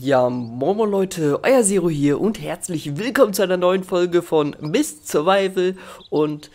Ja, Momo Leute, euer Zero hier und herzlich willkommen zu einer neuen Folge von Mist Survival und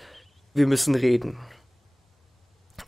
wir müssen reden.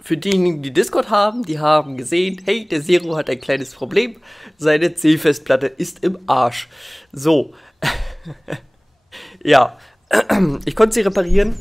Für diejenigen, die Discord haben, die haben gesehen, hey, der Zero hat ein kleines Problem, seine C-Festplatte ist im Arsch. So, ja, ich konnte sie reparieren,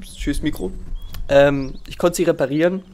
tschüss Mikro, ähm, ich konnte sie reparieren,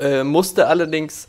äh, musste allerdings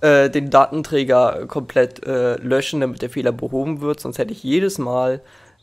äh, den Datenträger komplett äh, löschen, damit der Fehler behoben wird. Sonst hätte ich jedes Mal,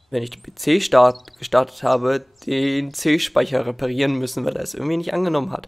wenn ich den PC start, gestartet habe, den C-Speicher reparieren müssen, weil er es irgendwie nicht angenommen hat.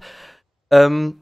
Ähm,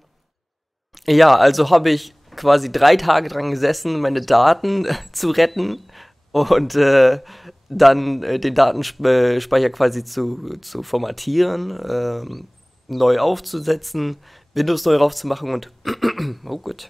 ja, also habe ich quasi drei Tage dran gesessen, meine Daten zu retten und äh, dann äh, den Datenspeicher quasi zu, zu formatieren, ähm, neu aufzusetzen, Windows neu raufzumachen und oh gut.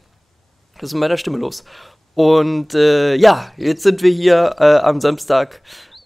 Das ist mit meiner Stimme los. Und äh, ja, jetzt sind wir hier äh, am Samstag,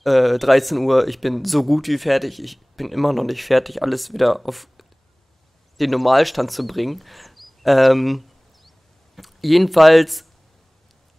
äh, 13 Uhr. Ich bin so gut wie fertig. Ich bin immer noch nicht fertig, alles wieder auf den Normalstand zu bringen. Ähm, jedenfalls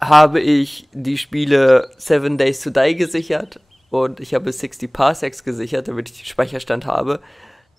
habe ich die Spiele Seven Days to Die gesichert und ich habe 60 Parsecs gesichert, damit ich den Speicherstand habe.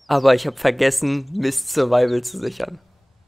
Aber ich habe vergessen, Mist Survival zu sichern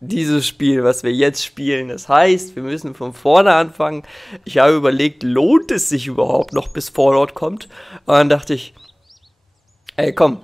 dieses Spiel, was wir jetzt spielen. Das heißt, wir müssen von vorne anfangen. Ich habe überlegt, lohnt es sich überhaupt noch, bis Fallout kommt? Und dann dachte ich, ey, komm,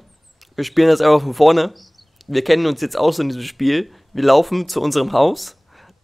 wir spielen das einfach von vorne. Wir kennen uns jetzt aus in diesem Spiel. Wir laufen zu unserem Haus.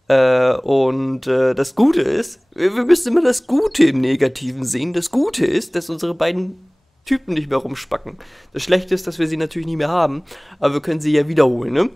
Äh, und äh, das Gute ist, wir, wir müssen immer das Gute im Negativen sehen. Das Gute ist, dass unsere beiden Typen nicht mehr rumspacken. Das Schlechte ist, dass wir sie natürlich nicht mehr haben, aber wir können sie ja wiederholen, ne?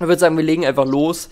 Ich würde sagen, wir legen einfach los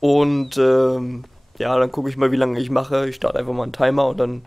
und ähm, ja, dann gucke ich mal, wie lange ich mache. Ich starte einfach mal einen Timer und dann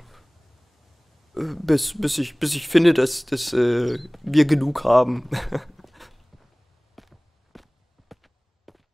äh, bis, bis, ich, bis ich finde, dass, dass äh, wir genug haben.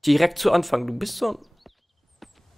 Direkt zu Anfang. Du bist so ein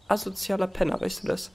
asozialer Penner, weißt du das?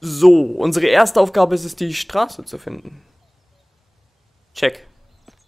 So, unsere erste Aufgabe ist es, die Straße zu finden. Check.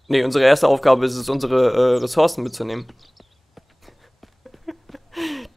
Ne, unsere erste Aufgabe ist es, unsere äh, Ressourcen mitzunehmen.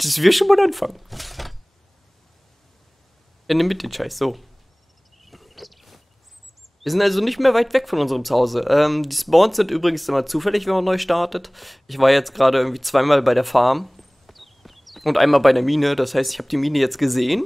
Das wäre schon mal ein Anfang. In der Mitte, Scheiß, so. Wir sind also nicht mehr weit weg von unserem Zuhause. Ähm, die Spawns sind übrigens immer zufällig, wenn man neu startet. Ich war jetzt gerade irgendwie zweimal bei der Farm. Und einmal bei der Mine. Das heißt, ich habe die Mine jetzt gesehen.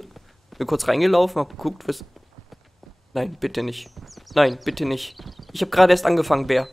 Bin kurz reingelaufen, hab geguckt, was... Nein, bitte nicht. Nein, bitte nicht. Ich habe gerade erst angefangen, Bär.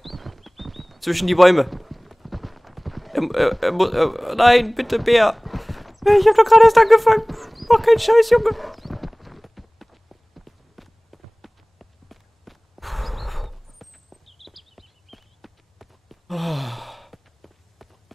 Zwischen die Bäume. Er, er, er, nein, bitte, Bär. Ich hab doch gerade erst angefangen. Mach keinen Scheiß, Junge.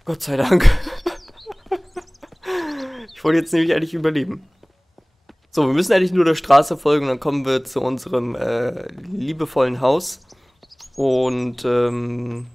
Gott sei Dank. ich wollte jetzt nämlich eigentlich überleben. So, wir müssen eigentlich nur der Straße folgen, dann kommen wir zu unserem äh, liebevollen Haus. Und ähm,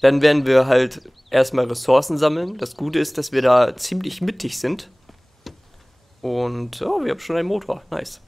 dann werden wir halt erstmal Ressourcen sammeln. Das Gute ist, dass wir da ziemlich mittig sind. Und oh, wir haben schon einen Motor. Nice.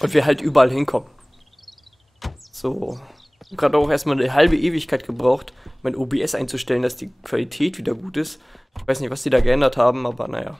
Und wir halt überall hinkommen. So. Gerade auch erstmal eine halbe Ewigkeit gebraucht, mein OBS einzustellen, dass die Qualität wieder gut ist. Ich weiß nicht, was die da geändert haben, aber naja.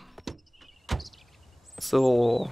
So.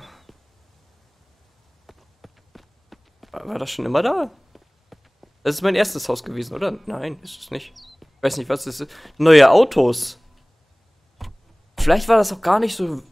War das schon immer da? Das ist mein erstes Haus gewesen, oder? Nein, ist es nicht weiß nicht, was das ist. Neue Autos. Vielleicht war das auch gar nicht so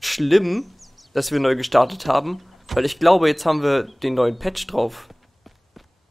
schlimm, dass wir neu gestartet haben. Weil ich glaube, jetzt haben wir den neuen Patch drauf.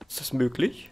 Ist das möglich?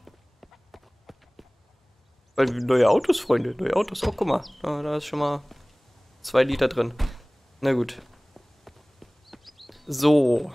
Weil neue Autos, Freunde. Neue Autos. Oh, guck mal. Oh, da ist schon mal zwei Liter drin. Na gut. So.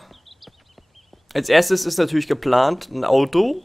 Als erstes ist natürlich geplant, ein Auto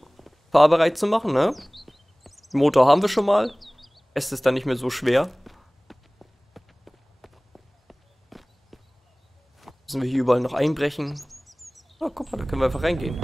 fahrbereit zu machen, ne? Motor haben wir schon mal. Es ist dann nicht mehr so schwer. Müssen wir hier überall noch einbrechen. Oh, guck mal, da können wir einfach reingehen.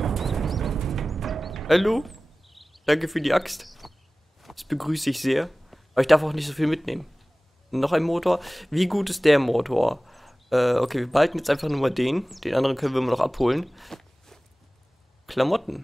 Hallo? Danke für die Axt. Das begrüße ich sehr. Aber ich darf auch nicht so viel mitnehmen. Noch ein Motor. Wie gut ist der Motor? Äh, okay, wir behalten jetzt einfach nur mal den. Den anderen können wir immer noch abholen. Klamotten.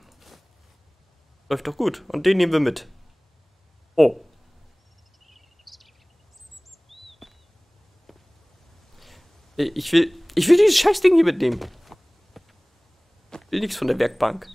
Läuft doch gut. Und den nehmen wir mit. Oh. Ich will, ich will dieses Scheißding hier mitnehmen. Will nichts von der Werkbank.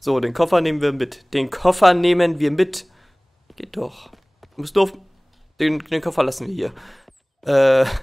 So, den Koffer nehmen wir mit. Den Koffer nehmen wir mit. Geht doch. Du musst doof. Den, den Koffer lassen wir hier. Äh.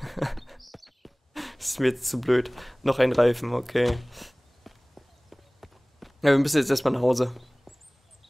ist mir jetzt zu blöd. Noch ein Reifen, okay. Ja, wir müssen jetzt erstmal nach Hause.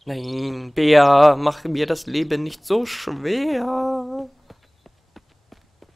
Nein, Bär, mach mir das Leben nicht so schwer.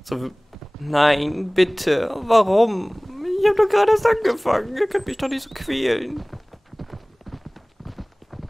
So, nein, bitte. Warum? Ich habe doch gerade erst angefangen. Ihr könnt mich doch nicht so quälen.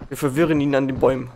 Wir verwirren ihn an den Bäumen.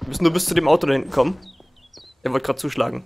Wir müssen nur bis zu dem Auto da hinten kommen. Er wollte gerade zuschlagen.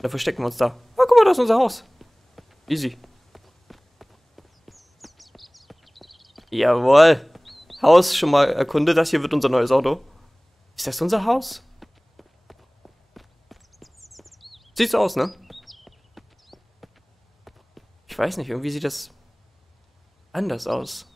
Da verstecken wir uns da. Ah, guck mal, das ist unser Haus. Easy. Jawohl. Haus schon mal erkundet. Das hier wird unser neues Auto. Ist das unser Haus? Sieht so aus, ne? Ich weiß nicht, irgendwie sieht das anders aus.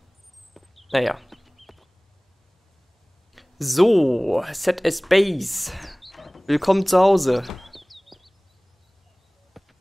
Naja. So, Set as Base. Willkommen zu Hause.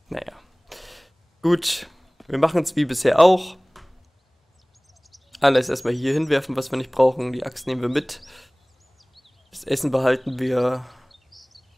Naja. Gut, wir machen es wie bisher auch. Alles erstmal hier hinwerfen, was wir nicht brauchen. Die Axt nehmen wir mit. Das Essen behalten wir.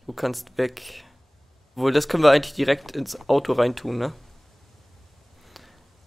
Du kannst weg. Obwohl, das können wir eigentlich direkt ins Auto reintun, ne?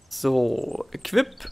So, Equip.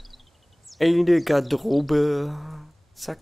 Eine Garderobe. Zack.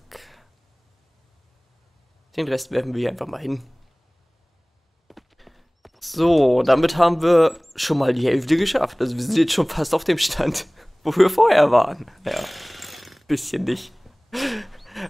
Den Rest werfen wir hier einfach mal hin. So, damit haben wir schon mal die Hälfte geschafft. Also wir sind jetzt schon fast auf dem Stand, wo wir vorher waren. Ja bisschen nicht.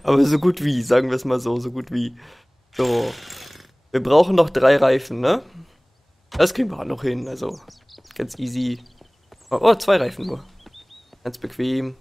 Aber so gut wie, sagen wir es mal so, so gut wie. So. Wir brauchen noch drei Reifen, ne? Das kriegen wir auch noch hin, also ganz easy. Oh, oh, zwei Reifen nur. Ganz bequem.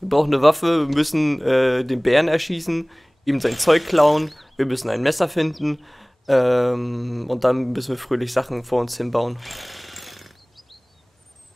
Wir brauchen eine Waffe, wir müssen äh, den Bären erschießen, ihm sein Zeug klauen, wir müssen ein Messer finden ähm, und dann müssen wir fröhlich Sachen vor uns hinbauen.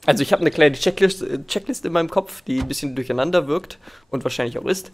Also ich habe eine kleine Checklist, äh, Checklist in meinem Kopf, die ein bisschen durcheinander wirkt und wahrscheinlich auch ist.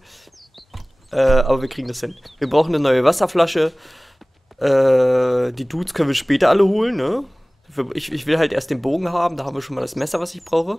Äh, aber wir kriegen das hin. Wir brauchen eine neue Wasserflasche. Äh, die Dudes können wir später alle holen, ne? Ich, ich will halt erst den Bogen haben, da haben wir schon mal das Messer, was ich brauche.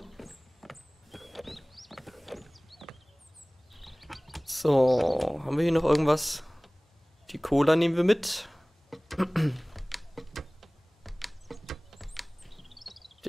So, haben wir hier noch irgendwas? Die Cola nehmen wir mit.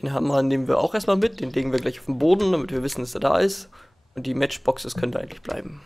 Den Hammer nehmen wir auch erstmal mit. Den legen wir gleich auf den Boden, damit wir wissen, dass er da ist. Und die Matchboxes können da eigentlich bleiben.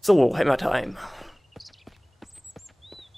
So, Hammer Time.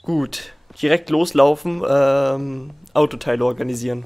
Gut. Direkt loslaufen, ähm, Autoteile organisieren.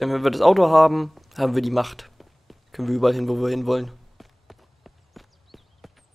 Denn wenn wir das Auto haben, haben wir die Macht. Können wir überall hin, wo wir hin wollen.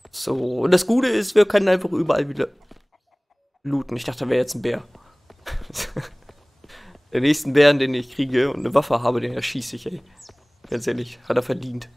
So, und das Gute ist, wir können einfach überall wieder looten. Ich dachte, da wäre jetzt ein Bär. Der nächsten Bären, den ich kriege und eine Waffe habe, den erschieße ich, ey. Ganz ehrlich, hat er verdient.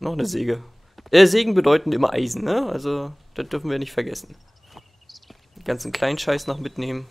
Noch eine Säge. Äh, Sägen bedeuten immer Eisen, ne? Also, das dürfen wir nicht vergessen. Den ganzen kleinen Scheiß noch mitnehmen.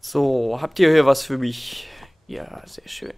So, habt ihr hier was für mich? Ja, sehr schön.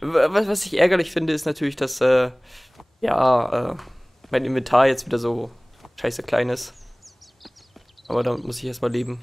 Was, was ich ärgerlich finde, ist natürlich, dass, äh, ja, äh, mein Inventar jetzt wieder so scheiße klein ist. Aber damit muss ich erstmal leben.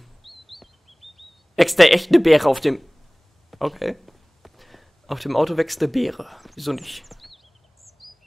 Wächst da echt eine Beere auf dem... Okay. Auf dem Auto wächst eine Beere. Wieso nicht?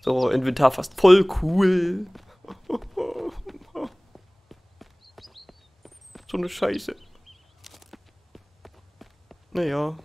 So, Inventar fast voll cool. so eine Scheiße. Naja.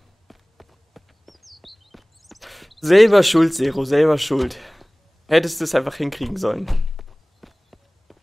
Selber schuld, Zero, selber schuld. Hättest du es einfach hinkriegen sollen.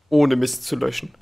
Ohne Mist zu löschen.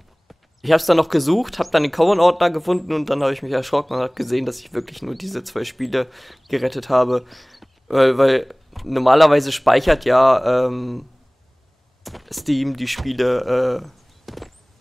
Ich habe es dann noch gesucht, habe dann den Cohen-Ordner gefunden und dann habe ich mich erschrocken und habe gesehen, dass ich wirklich nur diese zwei Spiele gerettet habe. Weil, weil normalerweise speichert ja ähm, Steam die Spiele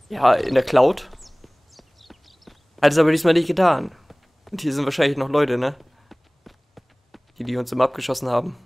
äh, ja in der Cloud. Hat es aber diesmal nicht getan. Und hier sind wahrscheinlich noch Leute, ne? Die, die uns immer abgeschossen haben.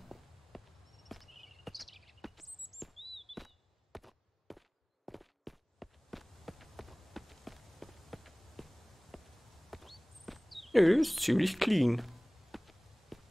Nö, ist ziemlich clean.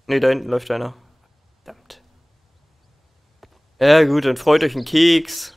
Ne, da hinten läuft einer. Verdammt. Ja gut, dann freut euch ein Keks.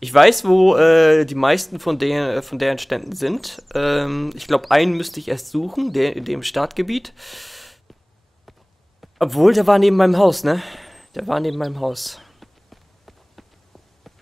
Ich weiß, wo äh, die meisten von, der, von deren Ständen sind. Ähm, ich glaube, einen müsste ich erst suchen, der in dem Startgebiet. Obwohl, der war neben meinem Haus, ne? Der war neben meinem Haus.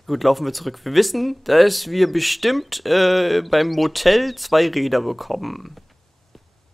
Gut, laufen wir zurück. Wir wissen, dass wir bestimmt äh, beim Motel zwei Räder bekommen.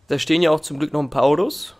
Da stehen ja auch zum Glück noch ein paar Autos.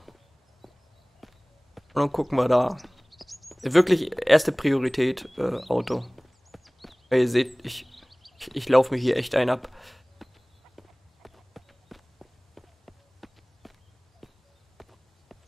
Und dann gucken wir da. Wirklich erste Priorität, äh, Auto. Ja, ihr seht, ich, ich, ich laufe mir hier echt ein ab.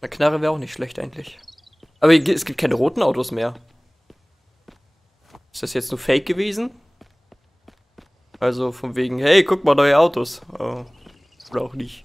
Eine Knarre wäre auch nicht schlecht eigentlich. Aber es gibt keine roten Autos mehr. Ist das jetzt nur Fake gewesen? Also von wegen, hey, guck mal, neue Autos. Oh, oder auch nicht.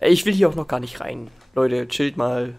Ich will hier auch noch gar nicht rein. Leute, chillt mal.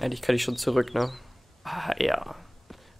Eigentlich kann ich schon zurück, ne? Ah, ja.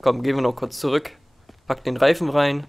Komm, gehen wir noch kurz zurück. Pack den Reifen rein.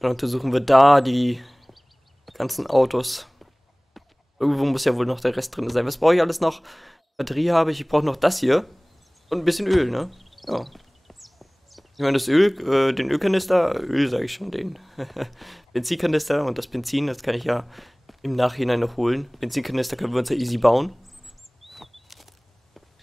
Dann untersuchen wir da die ganzen Autos. Irgendwo muss ja wohl noch der Rest drin sein. Was brauche ich alles noch? Batterie habe ich. Ich brauche noch das hier. Und ein bisschen Öl, ne? Ja. Ich meine, das Öl, äh, den Ölkanister, Öl sage ich schon, den Benzinkanister und das Benzin, das kann ich ja im Nachhinein noch holen. Benzinkanister können wir uns ja easy bauen.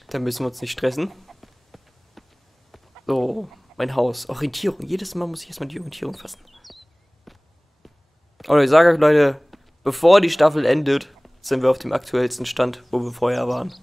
Da müssen wir uns nicht stressen. So, mein Haus. Orientierung. Jedes Mal muss ich erstmal die Orientierung fassen. Aber ich sage euch, Leute, bevor die Staffel endet, sind wir auf dem aktuellsten Stand, wo wir vorher waren.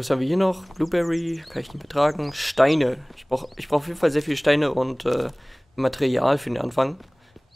Was haben wir hier noch? Blueberry, kann ich nicht betragen. Steine. Ich brauche ich brauch auf jeden Fall sehr viele Steine und äh, Material für den Anfang.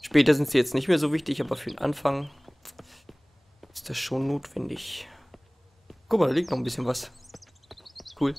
Später sind sie jetzt nicht mehr so wichtig, aber für den Anfang ist das schon notwendig. Guck mal, da liegt noch ein bisschen was. Cool.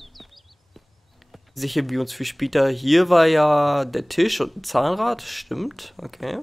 Sicher wir uns für später. Hier war ja der Tisch und ein Zahnrad. Stimmt. Okay.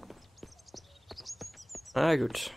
Na gut.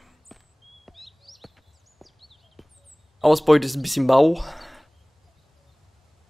Ausbeute ist ein bisschen mau.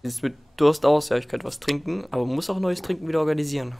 Sieht mit Durst aus. Ja, ich könnte was trinken. Aber muss auch neues Trinken wieder organisieren.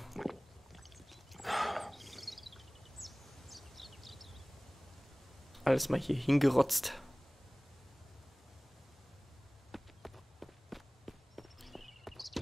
Alles mal hier hingerotzt.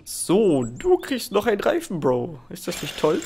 So, du kriegst noch einen Reifen, Bro. Ist das nicht toll?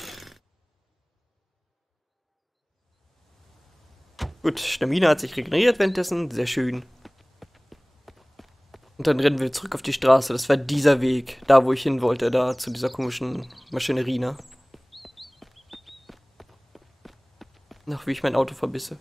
Gut, Stamina hat sich regeneriert währenddessen. Sehr schön. Und dann rennen wir zurück auf die Straße. Das war dieser Weg. Da, wo ich hin wollte. Da, zu dieser komischen Maschinerie, ne? Noch wie ich mein Auto verbisse.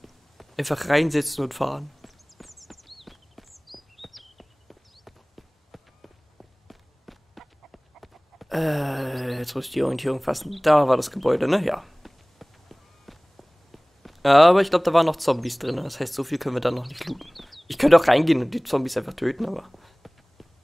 Einfach reinsetzen und fahren. Äh, jetzt muss ich die Orientierung fassen. Da war das Gebäude, ne? Ja. Aber ich glaube, da waren noch Zombies drin. Das heißt, so viel können wir da noch nicht looten. Ich könnte auch reingehen und die Zombies einfach töten, aber...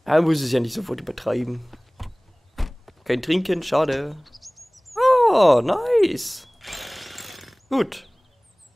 Ja, muss es ja nicht sofort übertreiben. Kein Trinken, schade. Oh, nice. Gut.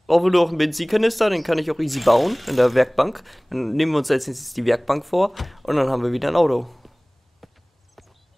Brauchen wir noch einen Benzinkanister, den kann ich auch easy bauen in der Werkbank. Dann nehmen wir uns als nächstes die Werkbank vor und dann haben wir wieder ein Auto.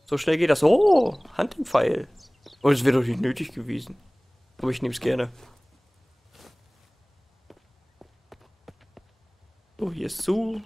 So schnell geht das. Oh, Hunting-Pfeil. Und oh, es wäre doch nicht nötig gewesen. Aber ich nehme es gerne. So, hier ist zu.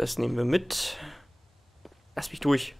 Das nehmen wir mit. Lass mich durch.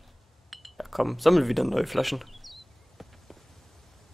Ja, komm, sammel wieder neue Flaschen.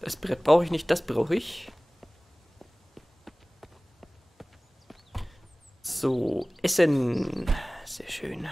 Das Brett brauche ich nicht, das brauche ich. So, Essen. Sehr schön.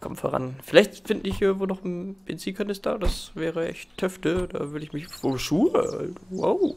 Komm voran. Vielleicht finde ich irgendwo noch ein Benzinkanister. Das wäre echt Töfte. Da würde ich mich... Oh, Schuhe. Wow.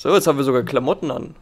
So, jetzt haben wir sogar Klamotten an.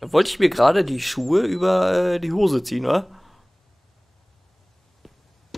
Da wollte ich mir gerade die Schuhe über äh, die Hose ziehen, oder?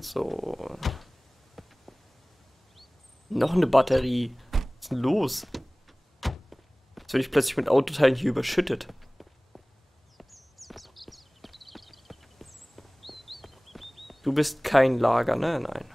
So. Noch eine Batterie. Was ist denn los? Jetzt werde ich plötzlich mit Autoteilen hier überschüttet. Du bist kein Lager, ne? Nein.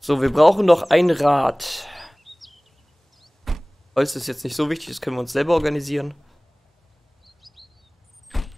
So, wir brauchen noch ein Rad. Holz ist jetzt nicht so wichtig, das können wir uns selber organisieren.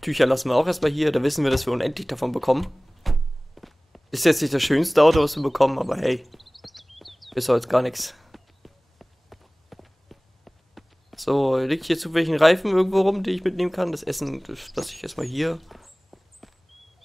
Tücher lassen wir auch erstmal hier, da wissen wir, dass wir unendlich davon bekommen. Ist jetzt nicht das schönste Auto, was wir bekommen, aber hey. Ist heute gar nichts. So, liegt hier zu welchen Reifen irgendwo rum, die ich mitnehmen kann? Das Essen, lasse ich erstmal hier.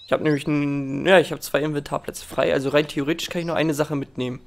Ich habe nämlich ein, ja, ich habe zwei Inventarplätze frei, also rein theoretisch kann ich nur eine Sache mitnehmen.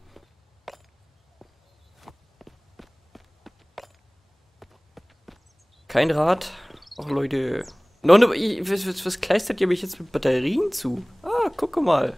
Kein Rad. Ach Leute. No, no, was, was, was kleistert ihr mich jetzt mit Batterien zu? Ah, gucke mal.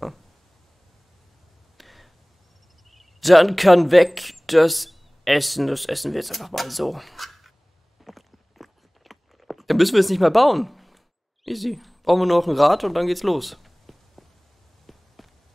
Ah. Dann kann weg das Essen. Das essen wir jetzt einfach mal so. Dann müssen wir es nicht mehr bauen. Easy. Brauchen wir nur noch ein Rad und dann geht's los.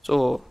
So.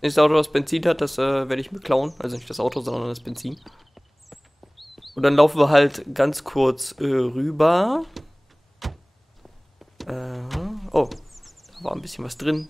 Das Auto, das Benzin hat, das äh, werde ich mir klauen. Also nicht das Auto, sondern das Benzin. Und dann laufen wir halt ganz kurz äh, rüber. Äh, oh, da war ein bisschen was drin.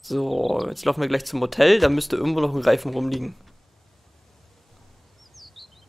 So, jetzt laufen wir gleich zum Hotel. Da müsste irgendwo noch ein Reifen rumliegen.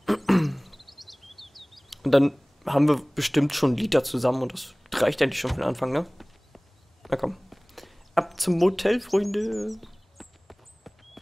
Und dann haben wir bestimmt schon Liter zusammen und das reicht eigentlich schon für den Anfang, ne? Na komm. Ab zum Motel, Freunde.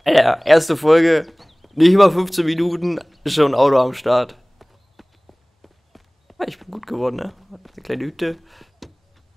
Ja, erste Folge, nicht mal 15 Minuten, schon Auto am Start. Ich bin gut geworden, ne? Eine kleine Hütte.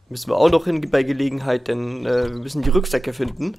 Müssen wir auch noch hin bei Gelegenheit, denn äh, wir müssen die Rucksäcke finden.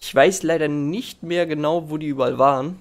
Ich weiß leider nicht mehr genau, wo die überall waren.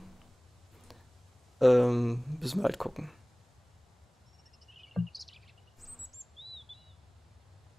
Ähm, müssen wir halt gucken.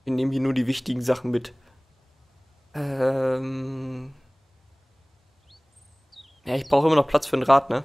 Wir nehmen hier nur die wichtigen Sachen mit. Ähm... Ja, ich brauche immer noch Platz für ein Rad, ne?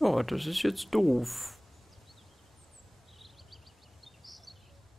Oh, das ist jetzt doof.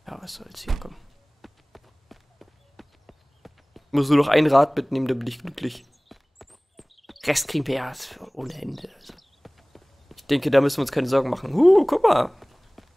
Ja, was soll's hier kommen. Muss nur noch ein Rad mitnehmen, dann bin ich glücklich. Rest kriegen wir ja ohne Ende. Also. Ich denke, da müssen wir uns keine Sorgen machen. Uh, guck mal.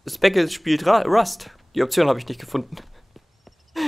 Speckles spielt Rust. Die Option habe ich nicht gefunden.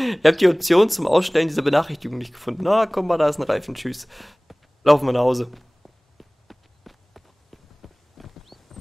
Ihr habt die Option zum Ausstellen dieser Benachrichtigung nicht gefunden. Na, komm mal, da ist ein Reifen. Tschüss. Laufen wir nach Hause.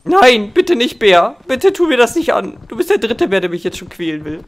Nein, bitte nicht, Bär. Bitte tu mir das nicht an. Du bist der dritte Bär, der mich jetzt schon quälen will.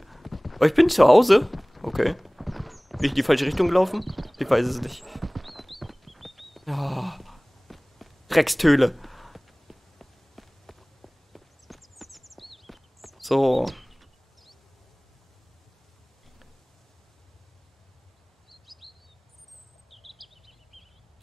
Oh, ich bin zu Hause. Okay. Bin ich in die falsche Richtung gelaufen? Ich weiß es nicht. Oh. Dreckstöle. So.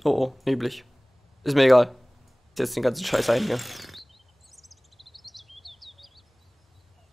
Oh, oh, neblig. Ist mir egal. Ich setze den ganzen Scheiß ein hier.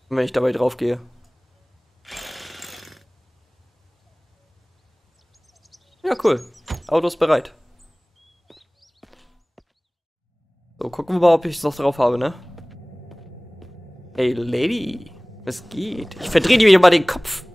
Und wenn ich dabei drauf gehe. Ja, cool. Auto ist bereit. So, gucken wir mal, ob ich es noch drauf habe, ne? Hey, Lady. Was geht? Ich verdrehe dir mal den Kopf.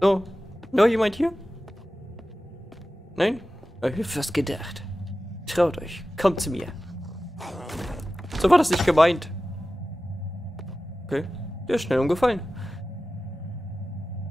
So. Noch jemand hier? Nein? Hab was gedacht. Traut euch. Kommt zu mir. So war das nicht gemeint. Okay. Der ist schnell umgefallen.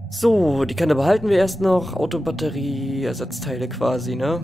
So, die Kanne behalten wir erst noch. Autobatterie, Ersatzteile quasi, ne?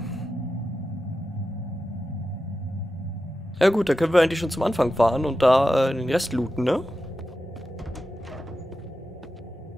Ja gut, da können wir eigentlich schon zum Anfang fahren und da äh, den Rest looten, ne?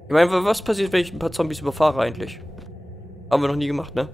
Ich meine, was passiert, wenn ich ein paar Zombies überfahre eigentlich? Haben wir noch nie gemacht, ne?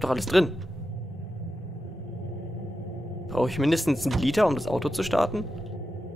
Doch alles drin. Brauche ich mindestens einen Liter, um das Auto zu starten?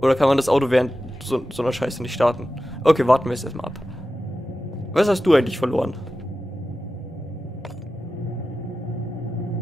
Oder kann man das Auto während so, so einer Scheiße nicht starten? Okay, warten wir es erstmal ab. Was hast du eigentlich verloren?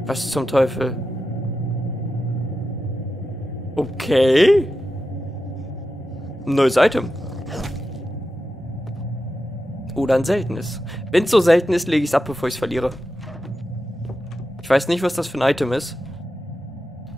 Was zum Teufel? Okay. Neues Item. Oder ein seltenes. Wenn es so selten ist, lege ich es ab, bevor ich es verliere. Ich weiß nicht, was das für ein Item ist.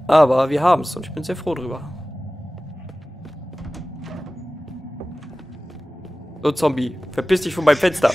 Aber wir haben es und ich bin sehr froh drüber. So, Zombie, verpiss dich von meinem Fenster.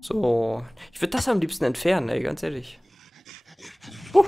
So, ich würde das am liebsten entfernen, ey, ganz ehrlich. Puh,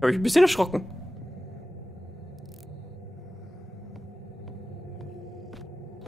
habe ich ein bisschen erschrocken.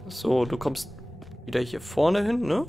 So, du kommst wieder hier vorne hin, ne?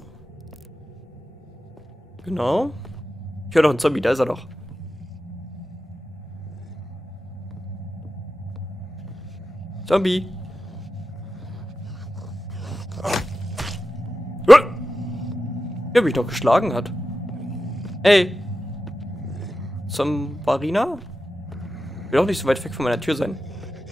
Genau. Ich höre doch einen Zombie, da ist er doch. Zombie. Der mich doch geschlagen hat. Ey. Zombarina? Will auch nicht so weit weg von meiner Tür sein.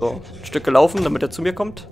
So, ein Stück gelaufen, damit er zu mir kommt.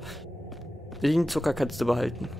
Den Zucker kannst du behalten.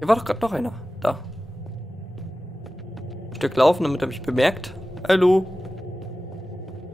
Hier war doch gerade noch einer. Da. Ein Stück laufen, damit er mich bemerkt. Hallo.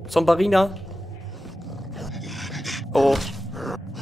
Zombarina. Oh.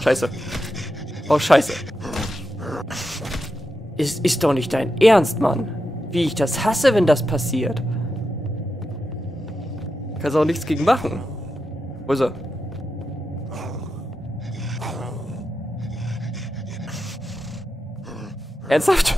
Scheiße. Oh, scheiße. Ist, ist doch nicht dein Ernst, Mann. Wie ich das hasse, wenn das passiert. Kannst auch nichts gegen machen. Wo ist er? Ernsthaft?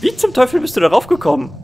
Wie zum Teufel bist du darauf gekommen?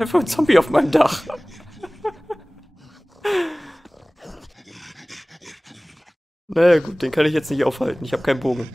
Einfach ein Zombie auf meinem Dach. naja gut, den kann ich jetzt nicht aufhalten. Ich habe keinen Bogen.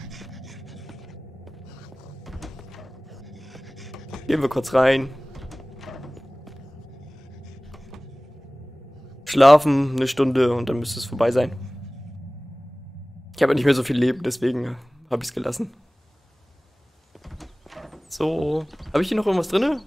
Gehen wir kurz rein. Schlafen eine Stunde und dann müsste es vorbei sein. Ich habe nicht mehr so viel Leben, deswegen habe ich es gelassen. So, habe ich hier noch irgendwas drin?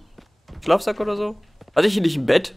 Schlafsack oder so? Hatte ich hier nicht ein Bett?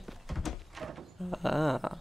Ah.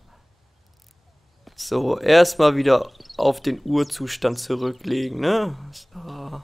So, erstmal wieder auf den Urzustand zurücklegen, ne? So.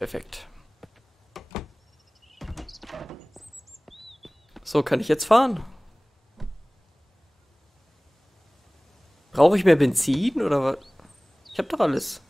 Perfekt. So, kann ich jetzt fahren? Brauche ich mehr Benzin oder was? Ich habe doch alles.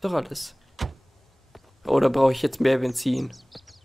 Doch alles. Oder brauche ich jetzt mehr Benzin?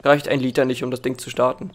Reicht ein Liter nicht, um das Ding zu starten.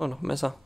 Oh, noch ein Messer.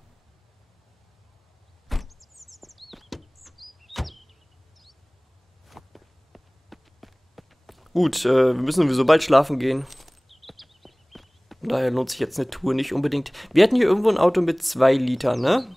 Gut, äh, wir müssen sowieso bald schlafen gehen. Daher lohnt sich jetzt eine Tour nicht unbedingt. Wir hatten hier irgendwo ein Auto mit zwei Litern, ne?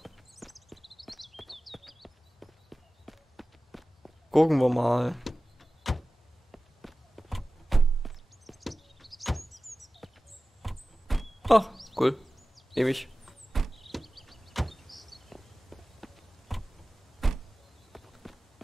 Gucken wir mal. Ach, cool. Nehme ich.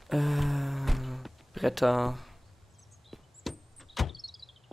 Äh, Bretter.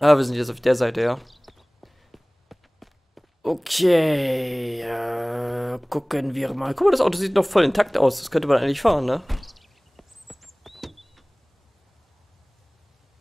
Ah, wir sind jetzt auf der Seite, ja. Okay, äh, gucken wir mal. Guck mal, das Auto sieht noch voll intakt aus. Das könnte man eigentlich fahren, ne?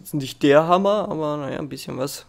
Ist nicht der Hammer, aber naja, ein bisschen was.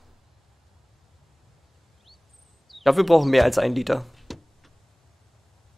Ja, wir brauchen mehr als ein Liter.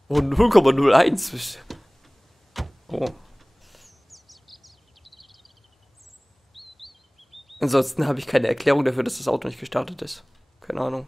Oh, 0,01. Oh. Ansonsten habe ich keine Erklärung dafür, dass das Auto nicht gestartet ist. Keine Ahnung.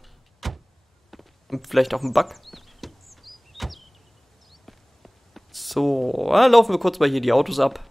Und vielleicht auch ein Bug. So, ah, laufen wir kurz mal hier die Autos ab.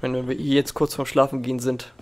Wenn wir jetzt kurz vorm Schlafen gehen sind.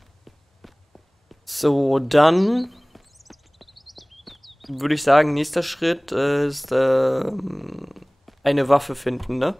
So, dann würde ich sagen, nächster Schritt ist äh, eine Waffe finden, ne?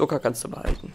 Zucker kannst du behalten.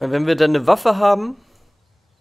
Wenn wir dann eine Waffe haben,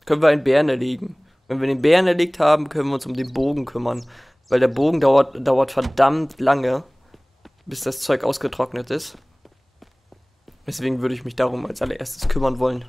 können wir einen Bären erlegen. Wenn wir den Bären erlegt haben, können wir uns um den Bogen kümmern. Weil der Bogen dauert, dauert verdammt lange, bis das Zeug ausgetrocknet ist. Deswegen würde ich mich darum als allererstes kümmern wollen.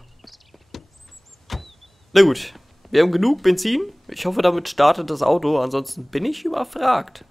Na gut, wir haben genug Benzin. Ich hoffe, damit startet das Auto. Ansonsten bin ich überfragt.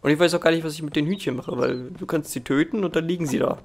Und ich weiß auch gar nicht, was ich mit den Hühnchen mache, weil du kannst sie töten und dann liegen sie da.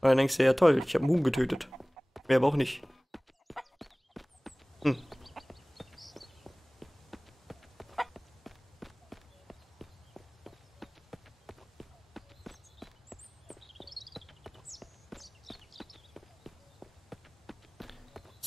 Und dann denkst du, ja toll, ich habe einen Huhn getötet. Mehr aber auch nicht.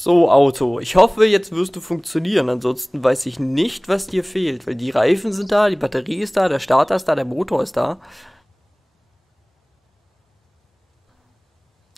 So, Auto. Ich hoffe, jetzt wirst du funktionieren. Ansonsten weiß ich nicht, was dir fehlt. Weil die Reifen sind da, die Batterie ist da, der Starter ist da, der Motor ist da.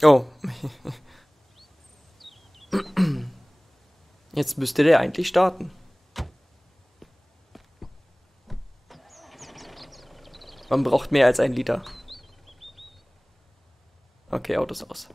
Oh. Jetzt müsste der eigentlich starten. Man braucht mehr als ein Liter. Okay, Autos aus.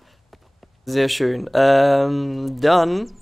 Sehr schön. Ähm, dann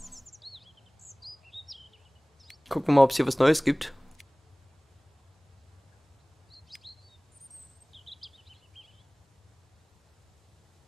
gucken wir mal, ob es hier was Neues gibt.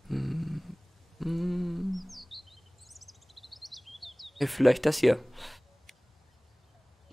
Hm. Hm. Ja, vielleicht das hier.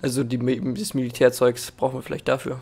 Also die, das Militärzeugs brauchen wir vielleicht dafür.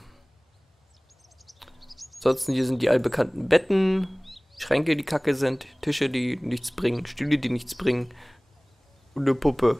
Ansonsten hier sind die allbekannten Betten, Schränke, die kacke sind, Tische, die nichts bringen, Stühle, die nichts bringen und eine Puppe.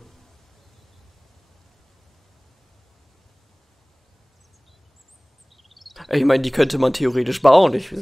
Ich meine, die könnte man theoretisch bauen. Ich,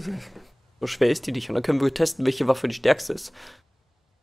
so schwer ist die nicht. Und dann können wir testen, welche Waffe die stärkste ist.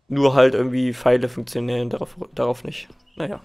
Nur halt irgendwie Pfeile funktionieren darauf, darauf nicht. Naja.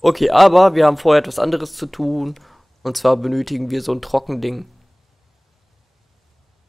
Okay, aber wir haben vorher etwas anderes zu tun. Und zwar benötigen wir so ein Trockending.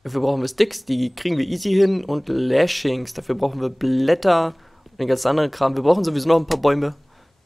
Dafür brauchen wir Sticks, die kriegen wir easy hin und Lashings. Dafür brauchen wir Blätter und den ganzen anderen Kram. Wir brauchen sowieso noch ein paar Bäume.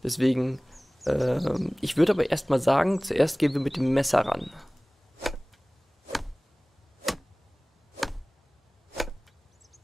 Deswegen, ähm, ich würde aber erstmal sagen, zuerst gehen wir mit dem Messer ran.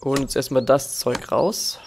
Holen uns erstmal das Zeug raus.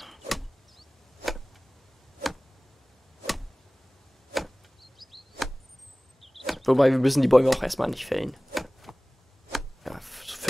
Wobei, wir müssen die Bäume auch erstmal nicht fällen.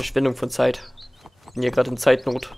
Verschwendung von Zeit. Bin hier gerade in Zeitnot.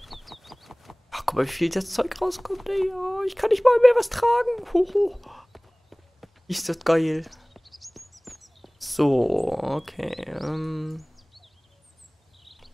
Ach, guck mal, wie viel das Zeug rauskommt, ey. Oh, ich kann nicht mal mehr was tragen. Hoho. Ist das geil. So, okay. Ähm,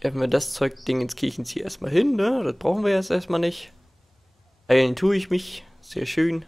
werfen wir das Zeug-Ding ins Kirchenziel erstmal hin, ne? Das brauchen wir jetzt erstmal nicht. Heilen tue ich mich. Sehr schön.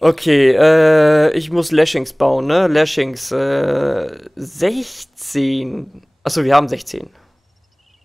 Okay, äh, ich muss Lashings bauen, ne? Lashings, äh, 16. Achso, wir haben 16.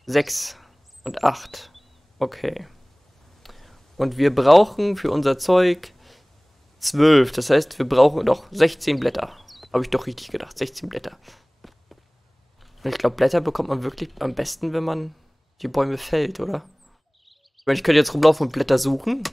6 und 8. Okay. Und wir brauchen für unser Zeug 12. Das heißt, wir brauchen doch 16 Blätter. Habe ich doch richtig gedacht. 16 Blätter. Und ich glaube, Blätter bekommt man wirklich am besten, wenn man die Bäume fällt, oder? Ich meine, ich könnte jetzt rumlaufen und Blätter suchen.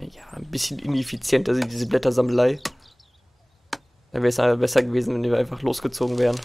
Ja, ein bisschen ineffizienter sind diese Blättersammlei. Dann wäre es aber besser gewesen, wenn wir einfach losgezogen wären.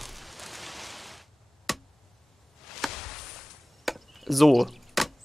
So.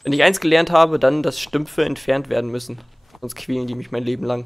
Wenn ich eins gelernt habe, dann, dass Stümpfe entfernt werden müssen. Sonst quälen die mich mein Leben lang.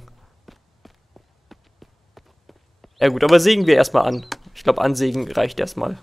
Ja gut, aber sägen wir erstmal an. Ich glaube, ansägen reicht erstmal.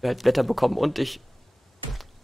Wir halt Blätter bekommen und ich...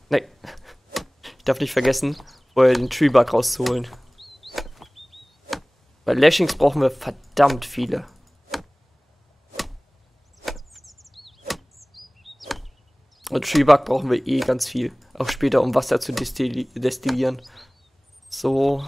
Nee. Ich darf nicht vergessen, vorher den Treebug rauszuholen. Bei Lashings brauchen wir verdammt viele. Und Treebug brauchen wir eh ganz viel. Auch später, um Wasser zu destilli destillieren. So.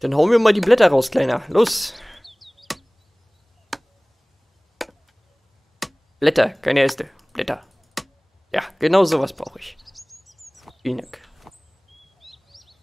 Dann hauen wir mal die Blätter raus, Kleiner. Los. Blätter, keine Äste. Blätter. Ja, genau sowas brauche ich. Vielen Dank.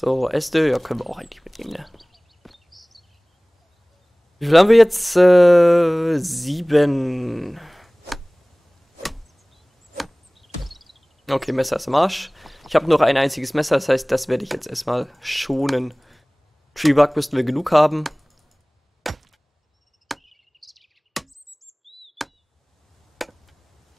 So, Äste, ja, können wir auch eigentlich mitnehmen, ne? Wie viel haben wir jetzt? Äh, sieben. Okay, Messer ist im Arsch. Ich habe noch ein einziges Messer, das heißt, das werde ich jetzt erstmal schonen. Treebug müssten wir genug haben.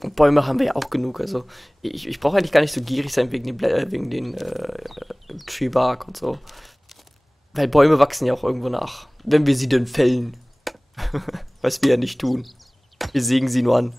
Und Bäume haben wir ja auch genug. Also ich, ich brauche eigentlich gar nicht so gierig sein wegen den, Blä äh, wegen den äh, Tree Bark und so. Weil Bäume wachsen ja auch irgendwo nach. Wenn wir sie denn fällen. Was wir ja nicht tun. Wir sägen sie nur an.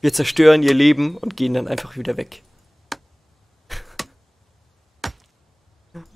Wir zerstören ihr Leben und gehen dann einfach wieder weg.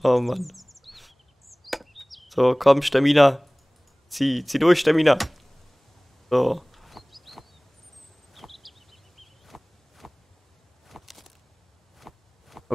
oh Mann. So, komm, Stamina. Zieh, zieh durch, Stamina. So.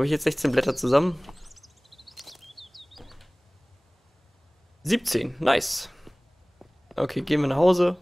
Habe ich jetzt 16 Blätter zusammen? 17, nice. Okay, gehen wir nach Hause.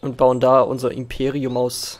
Und bauen da unser Imperium aus.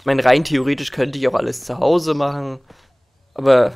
Ich meine, rein theoretisch könnte ich auch alles zu Hause machen. Aber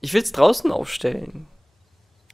ich will es draußen aufstellen.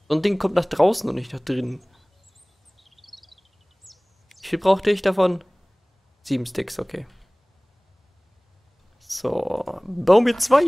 So ein Ding kommt nach draußen und nicht nach drinnen. Wie viel brauchte ich davon? Sieben Sticks, okay. So, bauen wir zwei.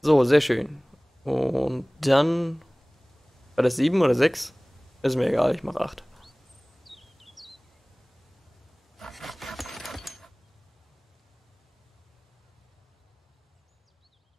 So, sehr schön. Und dann... War das sieben oder sechs? Ist mir egal, ich mach acht.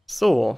So.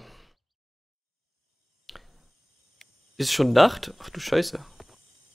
Ist schon Nacht? Ach du Scheiße.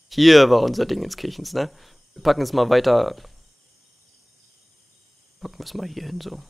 Hier war unser Ding ins Kirchens, ne? Wir packen es mal weiter. Packen wir es mal hier hin, so.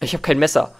Ich habe kein Messer.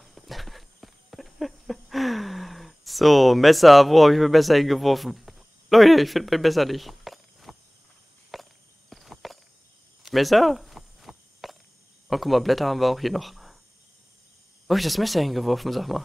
so, Messer. Wo habe ich mein Messer hingeworfen? Leute, ich finde mein Messer nicht. Messer? Oh, guck mal, Blätter haben wir auch hier noch. Wo habe ich das Messer hingeworfen, sag mal?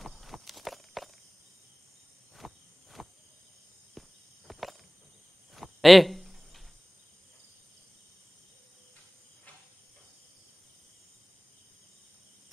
Ey!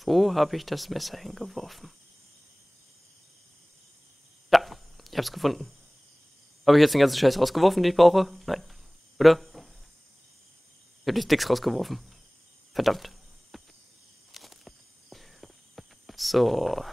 Wo habe ich das Messer hingeworfen? Ja, ich habe es gefunden. Habe ich jetzt den ganzen Scheiß rausgeworfen, den ich brauche? Nein. Oder? Ich habe die Sticks rausgeworfen. Verdammt. So.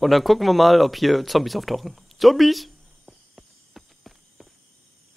Und dann gucken wir mal, ob hier Zombies auftauchen. Zombies!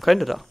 Keine da.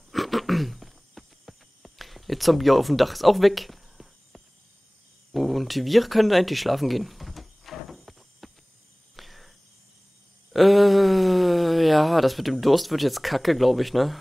Jetzt Zombie auf dem Dach ist auch weg. Und wir können eigentlich schlafen gehen. Äh, ja, das mit dem Durst wird jetzt kacke, glaube ich, ne?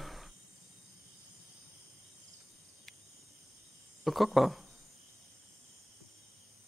Oh, guck mal.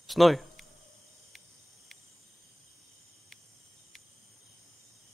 Ist neu.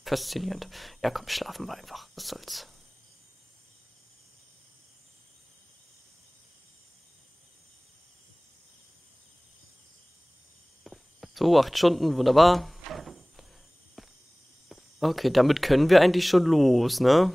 Faszinierend. Ja, komm, schlafen wir einfach. Was soll's. So, acht Stunden, wunderbar. Okay, damit können wir eigentlich schon los, ne?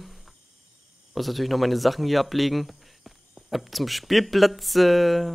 Muss natürlich noch meine Sachen hier ablegen. Ab zum Spielplatz. Äh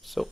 so.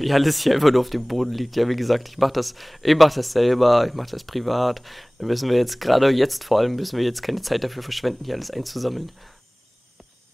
Wie alles hier einfach nur auf dem Boden liegt. Ja, wie gesagt, ich mache das, ich mache das selber, ich mache das privat. Da müssen wir jetzt, gerade jetzt vor allem, müssen wir jetzt keine Zeit dafür verschwenden, hier alles einzusammeln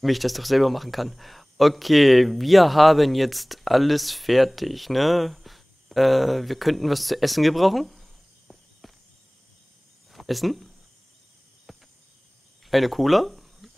wenn ich das doch selber machen kann. Okay, wir haben jetzt alles fertig, ne? Äh, wir könnten was zu essen gebrauchen. Essen. Eine Cola.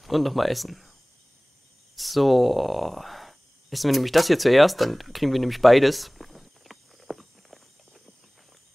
Und nochmal essen. So. Essen wir nämlich das hier zuerst, dann kriegen wir nämlich beides.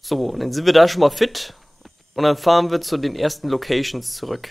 So, dann sind wir da schon mal fit. Und dann fahren wir zu den ersten Locations zurück.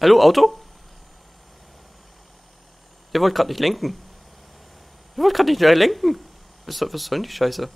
Hallo, Auto? Der wollte gerade nicht lenken. Der wollte gerade nicht lenken. Was soll, was soll denn die Scheiße?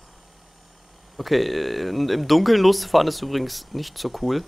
Okay, im Dunkeln loszufahren ist übrigens nicht so cool.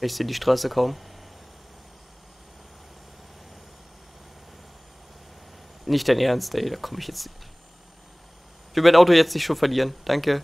Ich sehe die Straße kaum. Nicht dein Ernst, ey, da komme ich jetzt. Ich will mein Auto jetzt nicht schon verlieren. Danke.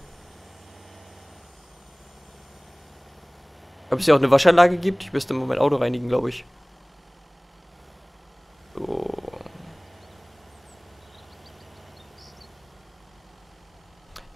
Ob es ja auch eine Waschanlage gibt? Ich müsste mal mein Auto reinigen, glaube ich. So.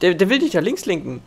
Der, der will nicht nach links lenken.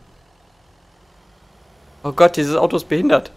Oh Gott, dieses Auto ist behindert.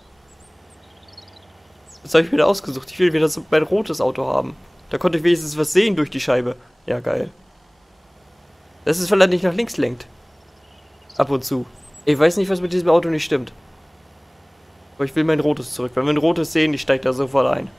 Was habe ich wieder ausgesucht? Ich will wieder so mein rotes Auto haben. Da konnte ich wenigstens was sehen durch die Scheibe. Ja, geil. Das ist, weil er nicht nach links lenkt. Ab und zu. Ich weiß nicht, was mit diesem Auto nicht stimmt. Aber ich will mein rotes zurück. Wenn wir ein rotes sehen, ich steige da sofort ein.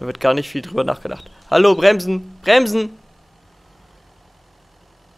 Da wird gar nicht viel drüber nachgedacht. Hallo, bremsen! Bremsen!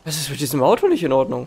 Was ist mit diesem Auto nicht in Ordnung?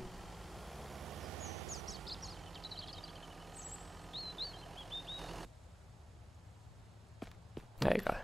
Na egal.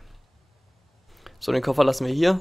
So, den Koffer lassen wir hier.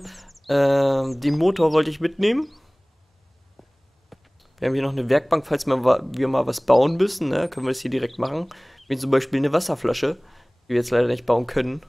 Ähm, den Motor wollte ich mitnehmen. Wir haben hier noch eine Werkbank, falls wir, mal was bauen müssen, ne? können wir das hier direkt machen. Wie zum Beispiel eine Wasserflasche, die wir jetzt leider nicht bauen können.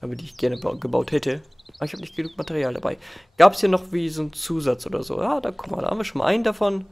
Aber die ich gerne gebaut hätte. Aber ich habe nicht genug Material dabei. Gab es hier noch wie so einen Zusatz oder so? Ja, da guck mal, da haben wir schon mal einen davon.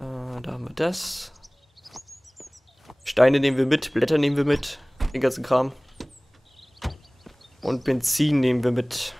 Äh, da haben wir das. Steine nehmen wir mit, Blätter nehmen wir mit, den ganzen Kram. Und Benzin nehmen wir mit.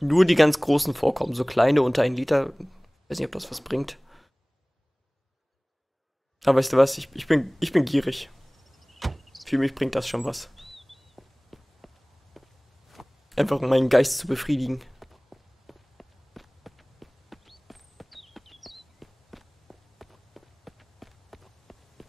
Nur die ganz großen vorkommen, so kleine unter 1 Liter. Weiß nicht, ob das was bringt. Aber weißt du was, ich, ich, bin, ich bin gierig. Für mich bringt das schon was. Einfach um meinen Geist zu befriedigen.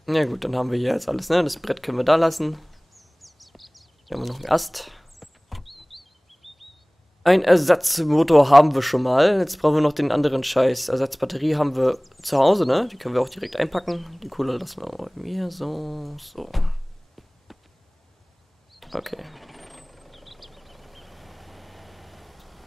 Ja gut, dann haben wir hier jetzt alles, ne? Das Brett können wir da lassen. Hier haben wir noch einen Ast. Ein Ersatzmotor haben wir schon mal. Jetzt brauchen wir noch den anderen Scheiß. Ersatzbatterie haben wir zu Hause, ne? Die können wir auch direkt einpacken. Die Kohle lassen wir mal mir so, so. Okay.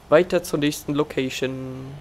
Weiter zur nächsten Location.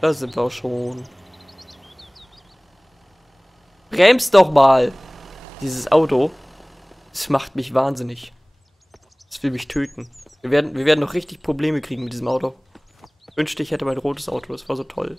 Da sind wir auch schon. Bremst doch mal! Dieses Auto. Es macht mich wahnsinnig. Es will mich töten. Wir werden, wir werden noch richtig Probleme kriegen mit diesem Auto. Wünschte, ich hätte mein rotes Auto. Das war so toll.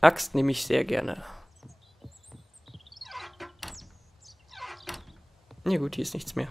Axt nehme ich sehr gerne. Ja gut, hier ist nichts mehr.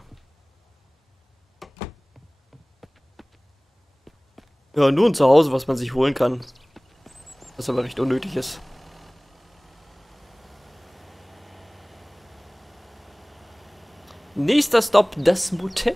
Ja, nur ein Zuhause, was man sich holen kann. Was aber recht unnötig ist. Nächster Stopp, das Motel.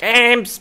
Rems!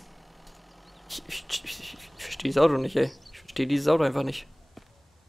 Ich, ich, ich, ich verstehe das Auto nicht, ey. Ich verstehe dieses Auto einfach nicht.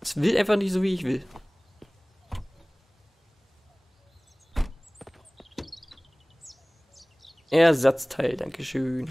Es will einfach nicht so, wie ich will. Ersatzteil, Dankeschön.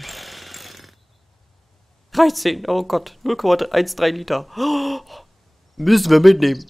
13, oh Gott, 0,13 Liter. Oh, müssen wir mitnehmen.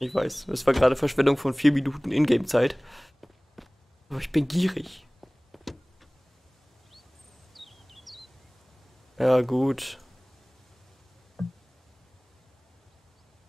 Ich weiß, es war gerade Verschwendung von 4 Minuten Ingame-Zeit. Aber ich bin gierig. Ja, gut.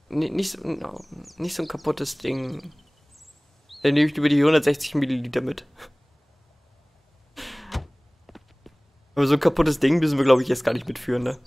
N nicht, so, nicht so ein kaputtes Ding. Dann nehme ich über die 160 Milliliter mit. Aber so ein kaputtes Ding müssen wir, glaube ich, jetzt gar nicht mitführen, ne?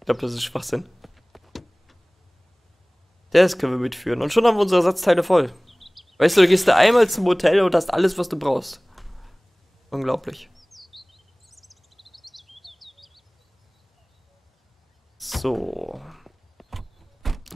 Ich glaube, das ist Schwachsinn. Das können wir mitführen. Und schon haben wir unsere Ersatzteile voll. Weißt du, du gehst da einmal zum Hotel und hast alles, was du brauchst. Unglaublich. So.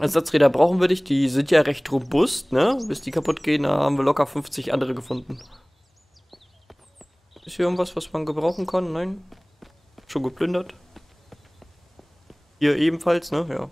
Ersatzräder brauchen wir nicht. Die sind ja recht robust, ne? Bis die kaputt gehen, da haben wir locker 50 andere gefunden. Ist hier irgendwas, was man gebrauchen kann? Nein? Schon geplündert? Hier ebenfalls, ne? Ja.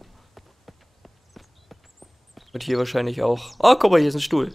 Und hier wahrscheinlich auch. Oh, guck mal, hier ist ein Stuhl.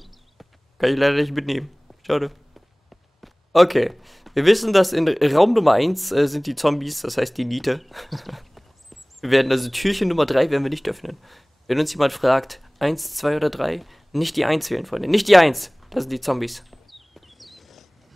Kann ich leider nicht mitnehmen. Schade. Okay. Wir wissen, dass in Raum Nummer 1 äh, sind die Zombies, das heißt die Niete. wir werden also Türchen Nummer 3 werden wir nicht öffnen. Wenn uns jemand fragt, 1, 2 oder 3, nicht die 1 wählen, Freunde. Nicht die 1. Das sind die Zombies.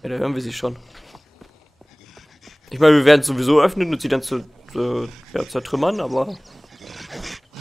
Ja, da hören wir sie schon. Ich meine, wir werden sowieso öffnen und sie dann zu, zu ja, zertrümmern, aber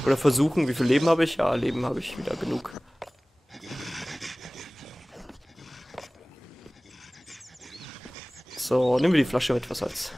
oder versuchen, wie viel Leben habe ich? Ja, Leben habe ich wieder genug. So, nehmen wir die Flasche mit, was soll's.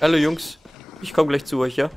Hallo Jungs, ich komme gleich zu euch, ja?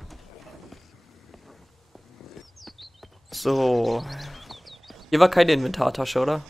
So. Hier war keine Inventartasche, oder?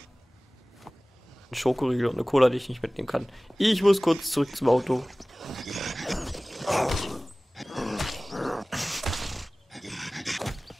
Ein Schokoriegel und eine Cola, die ich nicht mitnehmen kann. Ich muss kurz zurück zum Auto.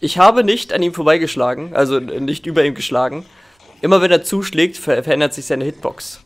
Ich habe nicht an ihm vorbeigeschlagen, also nicht über ihm geschlagen. Immer wenn er zuschlägt, ver verändert sich seine Hitbox.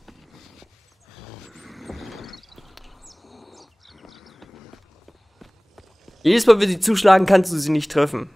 Jedes Mal, wenn sie zuschlagen, kannst du sie nicht treffen.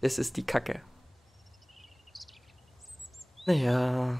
Das ist die Kacke. Naja.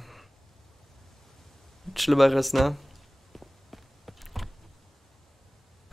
Schlimmeres, ne?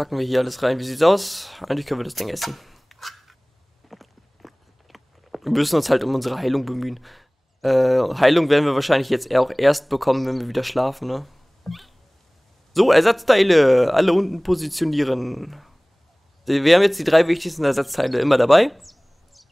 Packen wir hier alles rein. Wie sieht's aus? Eigentlich können wir das Ding essen. Wir müssen uns halt um unsere Heilung bemühen. Äh, Heilung werden wir wahrscheinlich jetzt auch erst bekommen, wenn wir wieder schlafen, ne? So, Ersatzteile. Alle unten positionieren. Wir haben jetzt die drei wichtigsten Ersatzteile immer dabei.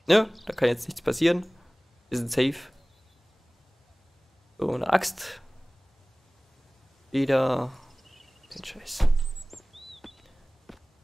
Ne? Da kann jetzt nichts passieren. Wir sind safe. So, eine Axt. Wieder. Den Scheiß.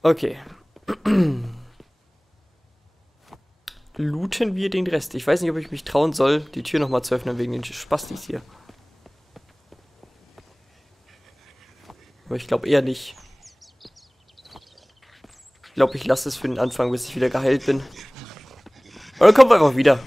Okay. Looten wir den Rest. Ich weiß nicht, ob ich mich trauen soll, die Tür nochmal zu öffnen wegen den Spastis hier. Aber ich glaube eher nicht. Ich glaube, ich lasse es für den Anfang, bis ich wieder geheilt bin. Kommen wir einfach wieder.